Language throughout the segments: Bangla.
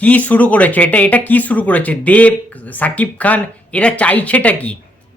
কি শুরু করেছে? এটা এটা কি শুরু করেছে? দেব, সাকিব খান, এরা চাইছেটা কি?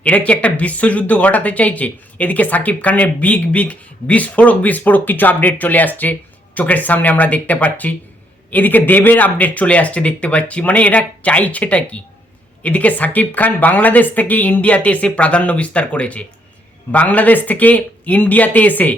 এরা কি একটা বিশ্বযুদ্ধ ঘটাতে চাইছে? এদিকে সাকিব খানের বিগ বিগ বিস্ফোরক বিস্ফোরক কিছু আপডেট চলে আসছে। চোখের সামনে আমরা দেখতে পাচ্ছি। এদিকে দেবের আপডেট চলে আসছে দেখতে পাচ্ছি। মানে এরা চাইছেটা কি? এদিকে সাকিব খান বাংলাদেশ থেকে ইন্ডিয়াতে এসে প্রাধান্য বিস্তার করেছে। বাংলাদেশ থেকে ইন্ডিয়াতে এসে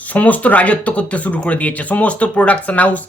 সমস্ত রাজত্ব করতে শুরু করে দিয়েছে। সমস্ত production house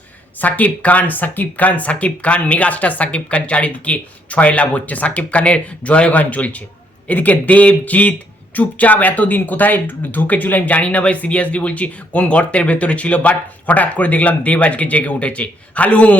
Shakib Khan Shakib Khan Shakib Khan, megastar Shakib Khan চারিদিকে ছয় লাভ হচ্ছে। সাকিব খানের জয়গান চলছে। এদিকে দেবজিৎ চুপচাপ এতদিন কোথায় ঢুকে ঢুকেছিল আমি জানি না ভাই, সিরিয়াসলি বলছি কোন গর্তের ভেতরে ছিল, বাট হঠাৎ করে দেখলাম দেব আজকে জেগে উঠেছে। হালুম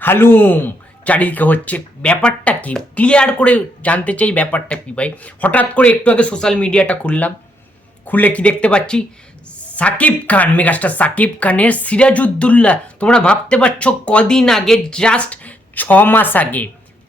হালুম, চারিদিকে হচ্ছে। ব্যাপারটা কি? ক্লিয়ার করে জানতে চাই ব্যাপারটা কি ভাই? হঠাৎ করে একটু আগে সোশ্যাল মিডিয়াটা খুললাম। খুলে কি দেখতে পাচ্ছি? সাকিব খান, মেগাস্টার সাকিব খানের সিরাজউদ্দৌল্লা তোমরা ভাবতে পারছ কদিন আগে জাস্ট ছ মাস আগে।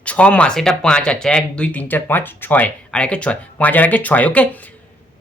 ছ মাস, এটা পাঁচ আছে, এক, দুই, তিন, চার, পাঁচ, ছয়, আর একে ছয়, পাঁচ আর একে ছয় ওকে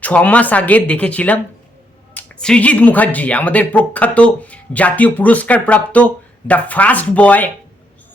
ছ মাস আগে দেখেছিলাম সৃজিৎ মুখার্জি, আমাদের প্রখ্যাত জাতীয় পুরস্কার প্রাপ্ত দ্য ফার্স্ট বয়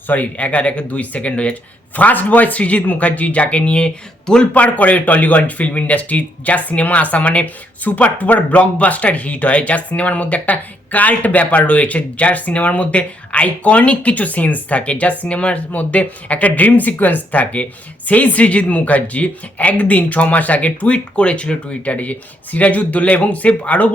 সরি এগারো, একে দুই সেকেন্ড হয়ে যাচ্ছে। ফার্স্ট বয় সৃজিৎ মুখার্জি, যাকে নিয়ে তোলপাড় করে টলিগঞ্জ ফিল্ম ইন্ডাস্ট্রি যার সিনেমা আসা মানে সুপার টুপার ব্লকবাস্টার হিট হয় যার সিনেমার মধ্যে একটা কাল্ট ব্যাপার রয়েছে, যার সিনেমার মধ্যে আইকনিক কিছু সিনস থাকে যার সিনেমার মধ্যে একটা ড্রিম সিকোয়েন্স থাকে। সেই সৃজিৎ মুখার্জি একদিন ছ মাস আগে টুইট করেছিল টুইটারে যে, সিরাজউদ্দৌলা এবং সে আরও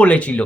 বলেছিল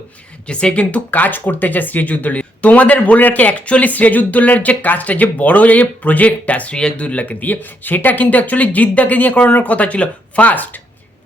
যে, সে কিন্তু কাজ করতে চায় সিরাজউদ্দৌলা। তোমাদের বলে রাখি অ্যাকচুয়ালি সিরাজউদ্দৌলার যে কাজটা, যে বড় যে প্রজেক্টটা সিরাজউদ্দৌলাকে দিয়ে, সেটা কিন্তু অ্যাকচুয়ালি জিদ্দাকে নিয়ে করানোর কথা ছিল। ফার্স্ট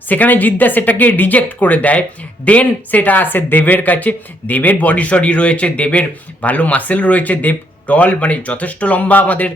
সেখানে জিদ্দা সেটাকে রিজেক্ট করে দেয়। দেন সেটা আসে দেবের কাছে। দেবের বডি শডি রয়েছে, দেবের ভালো মাসেল রয়েছে, দেব টল মানে যথেষ্ট লম্বা আমাদের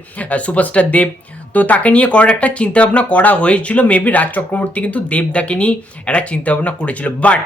সুপারস্টার দেব। তো তাকে নিয়ে করার একটা চিন্তাভাবনা করা হয়েছিল। মেবি রাজ চক্রবর্তী কিন্তু দেবদাকে নিয়ে একটা চিন্তাভাবনা করেছিল। বাট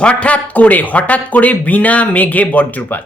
হঠাৎ করে হঠাৎ করে বিনা মেঘে বজ্রপাত।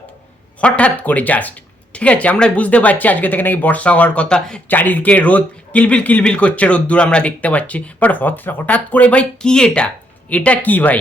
হঠাৎ করে জাস্ট ঠিক আছে? আমরা বুঝতে পারছি আজকে থেকে নাকি বর্ষা হওয়ার কথা, চারিদিকে রোদ, কিলবিল কিলবিল করছে রোদ্দুর আমরা দেখতে পাচ্ছি। বাট হঠাৎ করে ভাই কি এটা? এটা কি ভাই?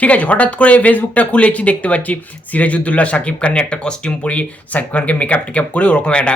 ঠিক আছে, হঠাৎ করে ফেসবুকটা খুলেছি, দেখতে পাচ্ছি। সিরাজুদ্দুল্লাহ সাকিব খানের একটা কস্টিউম পরিয়ে সাকিব খানকে মেকআপ টেকআপ করে ওরকম একটা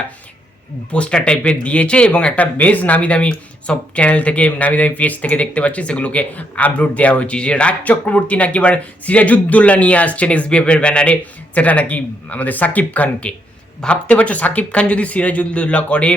পোস্টার টাইপের দিয়েছে এবং একটা বেশ নামি দামি সব চ্যানেল থেকে, নামি দামি পেজ থেকে দেখতে পাচ্ছি, সেগুলোকে আপলোড দেওয়া হয়েছে। যে রাজ চক্রবর্তী নাকি এবার সিরাজউদ্দৌল্লা নিয়ে আসছেন এসবিএফ এর ব্যানারে সেটা নাকি আমাদের সাকিব খানকে। ভাবতে পারছ, সাকিব খান যদি সিরাজউদ্দৌল্লা করে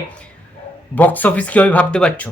বক্স অফিস কীভাবে ভাবতে পারছ?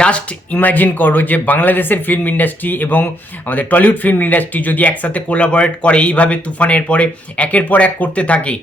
জাস্ট ইমাজিন করো যে বাংলাদেশের ফিল্ম ইন্ডাস্ট্রি এবং আমাদের টলিউড ফিল্ম ইন্ডাস্ট্রি যদি একসাথে কোলাবোরেট করে, এইভাবে তুফানের পরে একের পর এক করতে থাকে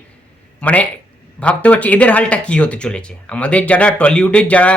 মানে ভাবতে পারছি এদের হালটা কি হতে চলেছে। আমাদের যারা টলিউডের যারা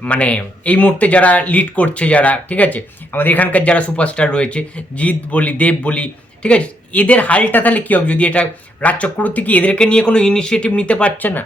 মানে এই মুহূর্তে যারা লিড করছে যারা, ঠিক আছে? আমাদের এখানকার যারা সুপারস্টার রয়েছে, জিৎ বলি, দেব বলি, ঠিক আছে? এদের হালটা তাহলে কী হবে? যদি এটা রাজ চক্রবর্তী কি এদেরকে নিয়ে কোনো ইনিশিয়েটিভ নিতে পারছে না?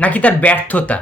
নাকি তার ব্যর্থতা?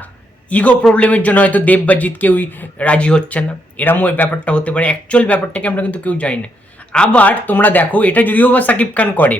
ইগো প্রবলেমের জন্য হয়তো দেব বা জিৎ কেউই রাজি হচ্ছে না। এরমও ওই ব্যাপারটা হতে পারে। অ্যাকচুয়াল ব্যাপারটাকে আমরা কিন্তু কেউ জানি না। আবার তোমরা দেখো, এটা যদিও বা সাকিব খান করে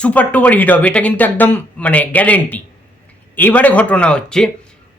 সুপার টুপার হিট হবে, এটা কিন্তু একদম মানে গ্যারেন্টি এবারে ঘটনা হচ্ছে,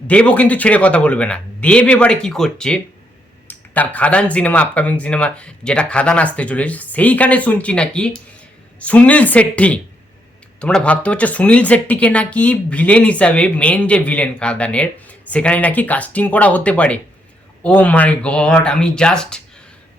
দেবও কিন্তু ছেড়ে কথা বলবে না। দেব এবারে কি করছে, তার খাদান সিনেমা আপকামিং সিনেমা, যেটা খাদান আসতে চলেছে, সেইখানে শুনছি নাকি সুনীল শেট্টি, তোমরা ভাবতে পারছ, সুনীল শেট্টিকে নাকি ভিলেন হিসাবে মেন যে ভিলেন খাদানের, সেখানে নাকি কাস্টিং করা হতে পারে। ও মাই গড আমি জাস্ট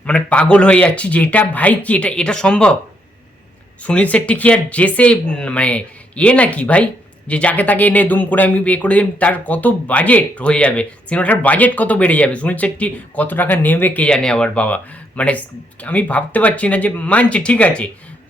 মানে পাগল হয়ে যাচ্ছি যে এটা ভাই কি, এটা এটা সম্ভব? সুনীল শেট্টি কি আর জেসে মানে ইয়ে নাকি ভাই? যে যাকে তাকে এনে দুম করে আমি বিয়ে করে দিন তার কত বাজেট হয়ে যাবে? সিনেমাটার বাজেট কত বেড়ে যাবে? সুনীল শেট্টি কত টাকা নেবে কে জানে আবার বাবা? মানে আমি ভাবতে পারছি না যে, মানছে ঠিক আছে।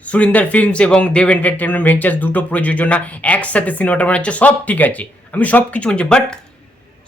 সুরিন্দার ফিল্মস এবং দেব এন্টারটেনমেন্ট ভেঞ্চার্স দুটো প্রযোজনা একসাথে সিনেমাটা বানাচ্ছে, সব ঠিক আছে। আমি সব কিছু মানছি বাট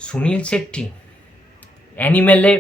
সুনীল শেট্টি অ্যানিমেলে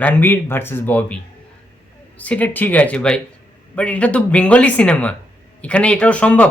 রণবীর ভার্সেস ববি, সেটা ঠিক আছে ভাই। বাট এটা তো বেঙ্গলি সিনেমা। এখানে এটাও সম্ভব।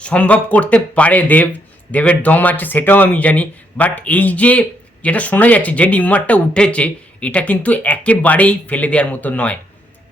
সম্ভব করতে পারে দেব। দেবের দম আছে, সেটাও আমি জানি। বাট এই যে যেটা শোনা যাচ্ছে, যে ডিমারটা উঠেছে, এটা কিন্তু একেবারেই ফেলে দেওয়ার মতো নয়।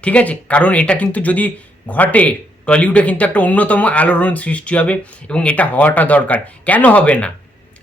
ঠিক আছে? কারণ এটা কিন্তু যদি ঘটে, টলিউডে কিন্তু একটা অন্যতম আলোড়ন সৃষ্টি হবে এবং এটা হওয়াটা দরকার। কেন হবে না?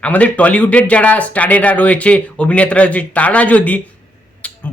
আমাদের টলিউডের যারা স্টারেরা রয়েছে, অভিনেতারা রয়েছে, তারা যদি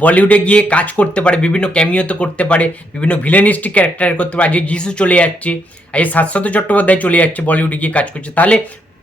বলিউডে গিয়ে কাজ করতে পারে, বিভিন্ন ক্যামিওতে করতে পারে, বিভিন্ন ভিলেনিস্টিক ক্যারেক্টার করতে পারে। আজকে যিশু চলে যাচ্ছে, আজকে শাশ্বত চট্টোপাধ্যায় চলে যাচ্ছে, বলিউডে গিয়ে কাজ করছে। তাহলে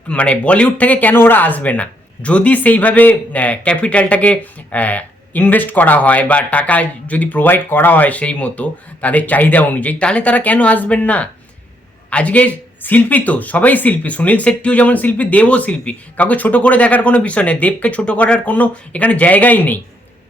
মানে বলিউড থেকে কেন ওরা আসবে না? যদি সেইভাবে ক্যাপিটালটাকে ইনভেস্ট করা হয় বা টাকা যদি প্রোভাইড করা হয় সেই মতো, তাদের চাহিদা অনুযায়ী, তাহলে তারা কেন আসবেন না? আজকে শিল্পী তো, সবাই শিল্পী। সুনীল শেট্টিও যেমন শিল্পী, দেবও শিল্পী। কাউকে ছোট করে দেখার কোনো বিষয় নেই। দেবকে ছোট করার কোনো এখানে জায়গাই নেই।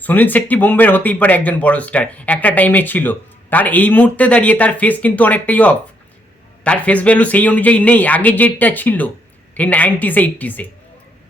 সুনীল শেট্টি বোম্বের হতেই পারে একজন বড় স্টার। একটা টাইমে ছিল। তার এই মুহূর্তে দাঁড়িয়ে তার ফেস কিন্তু অনেকটাই অফ তার ফেস ভ্যালু সেই অনুযায়ী নেই। আগে যেটা ছিল ঠিক নাইনটিসে এইটটিসে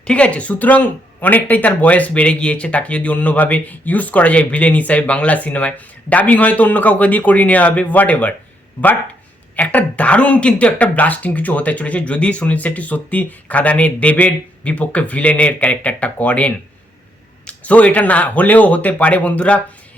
ঠিক আছে? সুতরাং অনেকটাই তার বয়স বেড়ে গিয়েছে। তাকে যদি অন্যভাবে ইউজ করা যায় ভিলেন হিসাবে বাংলা সিনেমায় ডাবিং হয়তো অন্য কাউকে দিয়ে করিয়ে নেওয়া হবে হোয়াট এভার বাট একটা দারুণ কিন্তু একটা ব্লাস্টিং কিছু হতে চলেছে। যদি সুনীল শেট্টি সত্যি খাদানে দেবের বিপক্ষে ভিলেনের ক্যারেক্টারটা করেন। সো এটা না হলেও হতে পারে বন্ধুরা।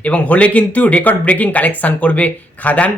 এবং হলে কিন্তু রেকর্ড ব্রেকিং কালেকশান করবে খাদান।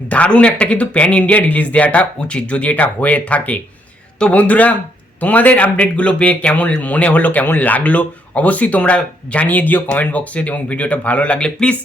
দারুণ একটা কিন্তু প্যান ইন্ডিয়া রিলিজ দেওয়াটা উচিত যদি এটা হয়ে থাকে। তো বন্ধুরা, তোমাদের আপডেটগুলো পেয়ে কেমন মনে হলো, কেমন লাগল, অবশ্যই তোমরা জানিয়ে দিও কমেন্ট বক্সে এবং ভিডিওটা ভালো লাগলে please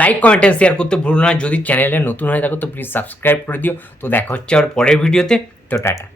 like comment and share করতে ভুলো না। যদি চ্যানেলে নতুন হয়ে থাকো, তো প্লিজ সাবস্ক্রাইব করে দিও। তো দেখা হচ্ছে আর পরের ভিডিওতে তো টাটা।